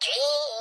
dream.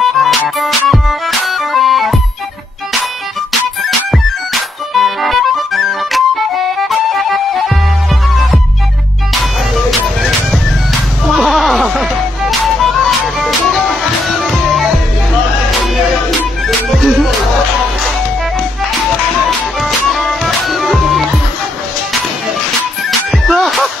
No!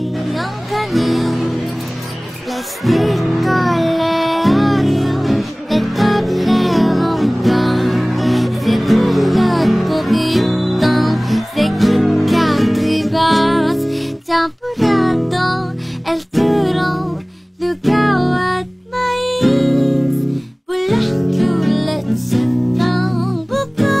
Lugaw at mais Bulak ulit sa tang Buko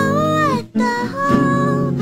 at taho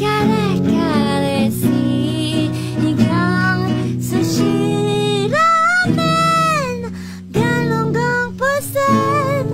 Kare-kare sinigang Sushi ramen Galonggong pusen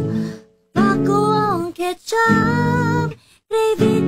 Bago ang ketchup Gravy